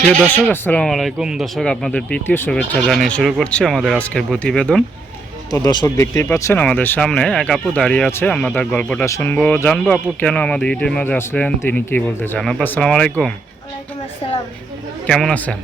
প্রিয় দর্শক আসসালামু আলাইকুম। দর্শক আপনাদের প্রীতীয় শুভেচ্ছা জানিয়ে শুরু করছি আমাদের আজকের প্রতিবেদন। তো দর্শক দেখতেই পাচ্ছেন আমাদের সামনে এক আপু দাঁড়িয়ে আছে। আমরা তার গল্পটা শুনব জানব আপু কেন আমাদের ইউটিউবের মাঝে আসলেন তিনি কি বলতে চান? আপু আসসালামু আলাইকুম। কেমন আছেন?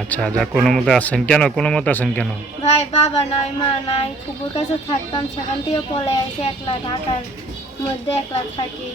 আচ্ছা যা কোনো মতো আছেন কেন কোনো মতো আছেন কেন? ভাই বাবা নাই মা নাই কাছে থাকতাম সেখান থেকে পলে একলা ঢাকার মধ্যে একলা থাকি।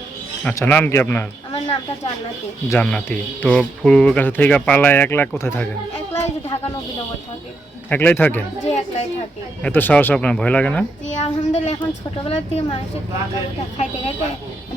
আচ্ছা নাম কি আপনার? আমার নামটা জান্নাতি। জান্নাতি। তো পূর্বের কাছে থেকে পালায় এক লাখ কোথায় থাকেন একলাই ঢাকা নবীনগর থাকে। একলাই থাকেন যে একলাই থাকে। এত সাহস আপনার ভয় লাগে না? যে আলহামদুলিল্লাহ এখন ছোটবেলার থেকে মানুষের ধাক্কা খাইতে খাইতে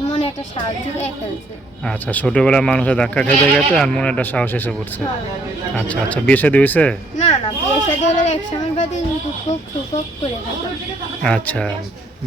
মনে একটা সাহায্য হয়ে ফেলছে। আচ্ছা ছোটবেলায় মানুষের ধাক্কা খাইতে গেছে আর মনে একটা সাহস এসে পড়ছে। আচ্ছা আচ্ছা বিয়ে শাদী হয়েছে? না না বিয়ে সাথে হলে এক সময় বাদে দুঃখ সুখ করে আচ্ছা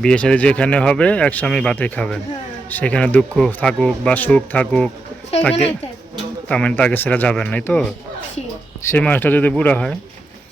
বিয়ে শাদী যেখানে হবে এক স্বামী ভাতে খাবেন। হ্যাঁ। সেখানে দুঃখ থাকুক বা সুখ থাকুক তাকে তার মানে তাকে ছেড়ে যাবেন নাই তো? সেই মানুষটা যদি বুড়া হয়?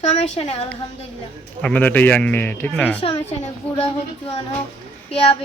সমস্যা নেই আলহামদুলিল্লাহ। আপনি তো একটা ইয়াং মেয়ে ঠিক না? সমস্যা নেই বুড়া হোক জোয়ান হোক আমার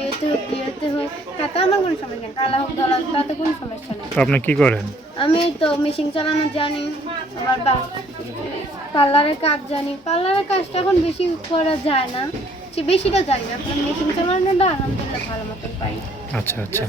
আপনি কি করেন? আমি তো মেশিন চালানো জানি আবার পার্লারের কাজ জানি। পার্লারের কাজটা এখন বেশি করা যায় না। বেশিটা জানি না আপনার মেশিন চালানোটা আলহামদুলিল্লাহ ভালো মতন পারি আচ্ছা আচ্ছা।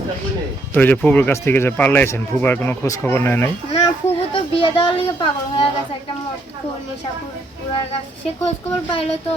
তো এই যে ফুবুর কাছ থেকে যে পাল্লাইছেন ফুবার কোনো খোঁজ খবর নেয় নাই? না ফুবু তো বিয়ে দেওয়ার লিগে পাগল হয়ে গেছে একটা মদ নেশা পুরার কাছে। সে খোঁজ খবর পাইলে তো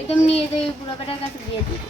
একদম নিয়ে যাই বুড়া বেটার কাছে দিয়ে দিই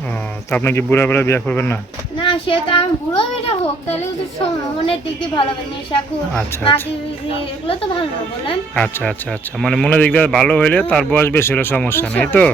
ও, তো আপনি কি বুড়া বেড়া বিয়ে করবেন না? না সে তো আমি বুড়ো বেটা হোক তাহলে তো মনের দিক দিয়ে ভালো হবে নেশাখুর আচ্ছা, এগুলো তো ভালো না বলেন। আচ্ছা আচ্ছা আচ্ছা। মানে মনে দিক দিয়ে ভালো হইলে তার বয়স বেশি হলে সমস্যা নেই তো।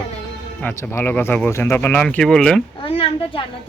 আচ্ছা ভালো কথা বলছেন। তো আপনার নাম কি বললেন? আমার নামটা জান্নাতি।